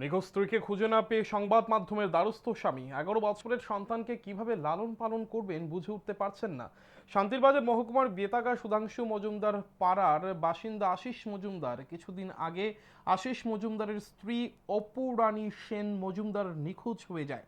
নিখোঁজ স্ত্রীকে খুঁজে না পেয়ে সংবাদ মাধ্যমের দ্বারস্থ স্বামী। এগারো বছরের সন্তানকে কীভাবে লালন পালন করবেন বুঝে উঠতে পারছেন না। শান্তির শান্তিরবাজার মহকুমার বেতাগা সুধাংশু মজুমদার পাড়ার বাসিন্দা আশিস মজুমদার। কিছুদিন আগে আশিস মজুমদারের স্ত্রী অপু রানী সেন মজুমদার নিখোঁজ হয়ে যায়।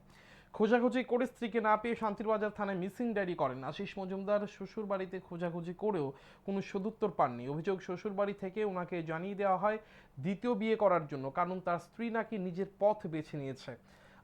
খোঁজাখুঁজি করে স্ত্রীকে না পেয়ে শান্তিরবাজার থানায় মিসিং ডায়েরি করেন আশিস মজুমদার। শ্বশুর বাড়িতে খোঁজাখুঁজি করেও কোনো সদুত্তর পাননি। অভিযোগ শ্বশুর বাড়ি থেকে ওনাকে জানিয়ে দেওয়া হয় দ্বিতীয় বিয়ে করার জন্য, কারণ তার স্ত্রী নাকি নিজের পথ বেছে নিয়েছে।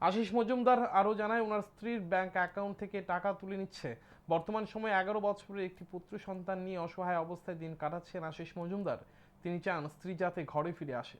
আশিস মজুমদার আরও জানায়, ওনার স্ত্রীর ব্যাংক অ্যাকাউন্ট থেকে টাকা তুলে নিচ্ছে। বর্তমান সময়ে এগারো বছরের একটি পুত্র সন্তান নিয়ে অসহায় অবস্থায় দিন কাটাচ্ছেন আশিস মজুমদার। তিনি চান স্ত্রী যাতে ঘরে ফিরে আসে।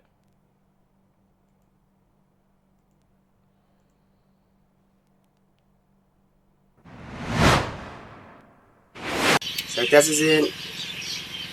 চাইতে আছে যে,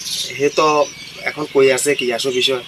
সে তো এখন কই আছে কি আসো বিষয়?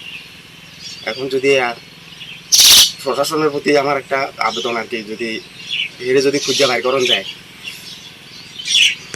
এখন যদি প্রশাসনের প্রতি আমার একটা আবেদন আর কি, যদি হেরে যদি খুঁজে বাইর করন যায়।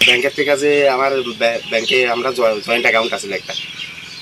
ব্যাংকের থেকে যে আমার ব্যা- ব্যাংকে আমরা জয়েন্ট অ্যাকাউন্ট আছিল একটা।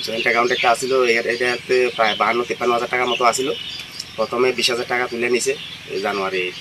জয়েন্ট অ্যাকাউন্ট একটা আছিল, এ- এটাতে প্রায় বাহান্ন, তিপ্পান্ন হাজার টাকা মতো আছিল। প্রথমে বিশ হাজার টাকা তুলে নিছে জানুয়ারি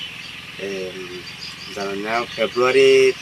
জানুয়ারি না, ফেব্রুয়ারি,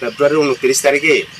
ফেব্রুয়ারির উনত্রিশ তারিখে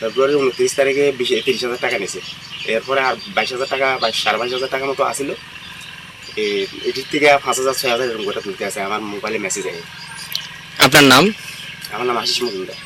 ফেব্রুয়ারির উনত্রিশ তারিখে বিশ তিরিশ হাজার টাকা নিছে এরপরে আর বাইশ হাজার টাকা বাইশ সাড়ে বাইশ হাজার টাকা মতো আসিল। এটির থেকে পাঁচ হাজার ছয় হাজার এরকম করে তুলতে আছে। আমার মোবাইলে মেসেজ আছে আপনার নাম? আমার নাম আশিস মজুমদার।